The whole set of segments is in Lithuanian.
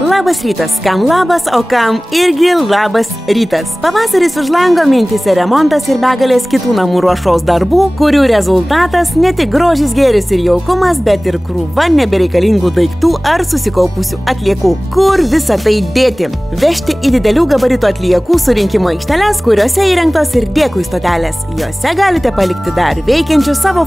Labas rytas, kam labas, o kam irgi labas rytas. Pavasaris už lango mintise remontas ir begalės kitų namų ruošos darbų, kurių rezultatas ne tik grožis gėris ir jaukumas, bet ir krūva nebereikalingų daiktų ar susikaupusių atliekų. Kur visą tai dėti? Vežti į didelių gabaritų atliekų surinkimo aikšteles, kuriuose įrengtos ir dėkui stotelės. Jose galite palikti dar veikiančius savo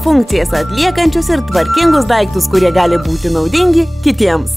funkcijas atliekančius ir tvarkingus daiktus, kurie gali būti naudingi kitiems.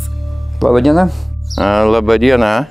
Labadiena, A, Labą dieną.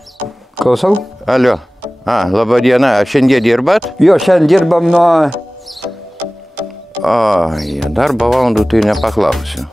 klausau. Alio. A, labą dieną. Šiandien dirbat? Jo, šiandien dirbam nuo... O, darbo valandų tai nepaklausiu.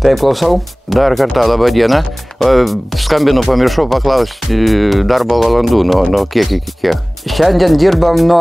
Taip, klausau. Dar kartą labą dieną. Skambinu, pamiršau paklausti darbo valandų, nuo, nuo kiek iki kiek. Šiandien dirbam nuo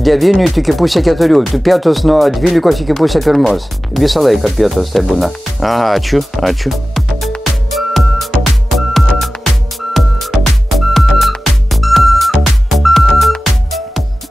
9 iki pusė 4. Tu pietus nuo 12 iki pusė 1. Visą laiką pietus tai būna. Aha, ačiū, ačiū.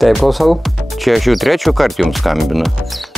Taip, klausau. Čia aš jau trečių kartų jums skambinu.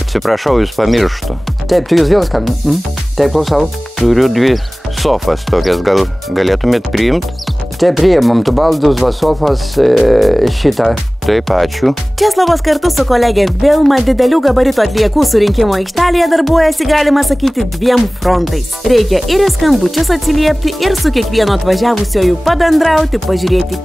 Atsiprašau, jūs pamirštu. Taip, tu jūs vėl skambini. Mm? Taip, klausau. Turiu dvi sofas tokias, gal galėtumėt priimti? Taip, priėmam tu baldus, vasofas, e, šitą. Taip, ačiū. Česlovas kartu su kolegė Vilma didelių gabaritų atliekų surinkimo aikštelėje darbuojasi, galima sakyti, dviem frontais. Reikia ir į skambučius atsiliepti, ir su kiekvienu atvažiavusioju pabendrauti, pažiūrėti,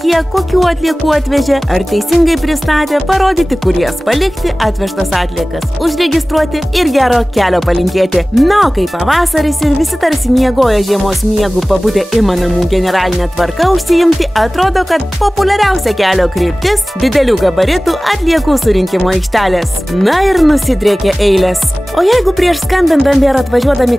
kiek kokių atliekų atvežė, ar teisingai pristatė, parodyti, kur jas palikti, atvežtas atliekas, užregistruoti ir gero kelio palinkėti. Na, o kai pavasaris ir visi tarsi miegoja žiemos miegų pabudę ima namų generalinę tvarką užsiimti, atrodo, kad populiariausia kelio kryptis - didelių gabaritų atliekų surinkimo aikštelės. Na ir nusidriekia eilės. O jeigu prieš skambindami ar atvažiuodami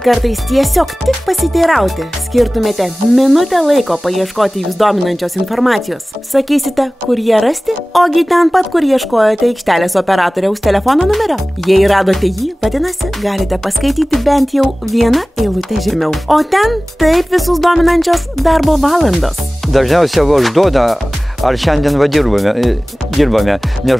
kartais tiesiog tik pasiteirauti, skirtumėte minutę laiko paieškoti jūs dominančios informacijos, sakysite, kur ją rasti, ogi ten pat, kur ieškojote aikštelės operatoriaus telefono numerio. Jei radote jį, vadinasi, galite paskaityti bent jau vieną eilutę žemiau. O ten taip visus dominančios darbo valandos. Dažniausiai užduoda, ar šiandien va dirbame, e, dirbame. Nes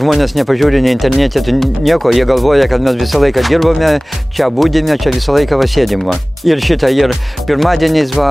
žmonės nepažiūri nei internete, tai nieko, jie galvoja, kad mes visą laiką dirbame, čia būdime, čia visą laiką va sėdim va. Ir šitą, ir pirmadieniais va,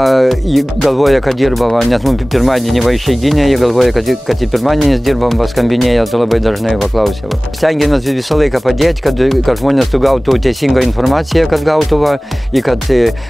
galvoja, kad dirba, va, nes mums pirmadienį va išeiginė, jie galvoja, kad, kad į pirmadieniais dirbam, va skambinėja, tu labai dažnai va klausia. Va. Stengiamės visą laiką padėti, kad, kad žmonės tu gautų teisingą informaciją, kad gautų, va, į kad,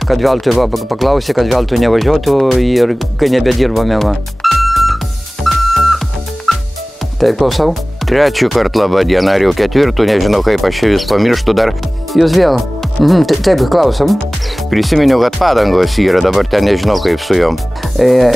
kad veltui va, paklausė, kad veltui nevažiuotų ir kai nebedirbame. Va. Taip, klausau. Trečių kartų labą dieną, ar jau ketvirtų, nežinau kaip aš vis pamirštu dar. Jūs vėl. Mhm, ta- taip, klausom. Prisiminiau, kad padangos yra, dabar ten nežinau kaip su jom. E,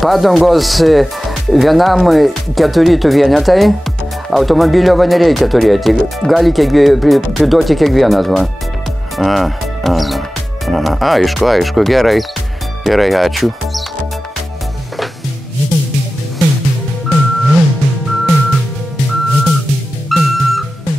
padangos e, vienam e, keturi tų vienetai, automobilio va nereikia turėti. Gali kiek, pri, priduoti kiekvienas. Va. A, aha, aha, aišku, aišku, gerai. Gerai, ačiū.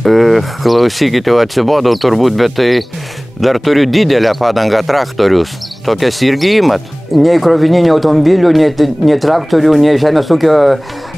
Klausykite, jau atsibodau turbūt, bet tai dar turiu didelę padangą traktorius. Tokias irgi įmat. Nei krovininių automobilių, nei, nei traktorių, nei žemės ūkio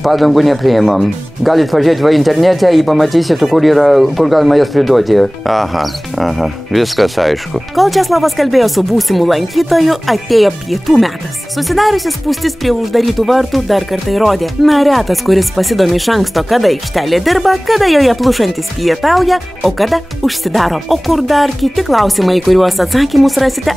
padangų nepriimam. Galit pažiūrėti va internete, jį pamatysit, kur, yra, kur galima jas priduoti. Aha, aha, viskas aišku. Kol Česlavas kalbėjo su būsimu lankytoju, atėjo pietų metas. Susidariusi spūstis prie uždarytų vartų dar kartą įrodė. Na, retas, kuris pasidomi iš anksto, kada aikštelė dirba, kada joje plušantis pietauja, o kada užsidaro. O kur dar kiti klausimai, kuriuos atsakymus rasite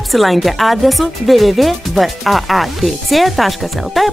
apsilankę adresu www.vaatc.lt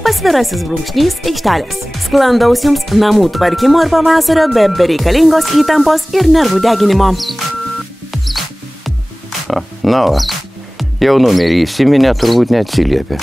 pasvirasis brūkšnys aikštelės. Sklandaus jums namų tvarkymo ir pavasario be bereikalingos įtampos ir nervų deginimo. A, na, va. jau numerį įsiminė, turbūt neatsiliepė.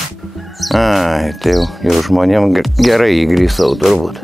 Ai, tai jau, jau žmonėm ge- gerai įgrįsau turbūt.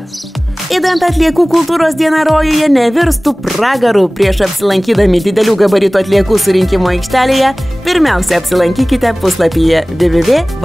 Įdant atliekų kultūros diena rojuje nevirstų pragarų prieš apsilankydami didelių gabaritų atliekų surinkimo aikštelėje, pirmiausia apsilankykite puslapyje www.vaatc.lt.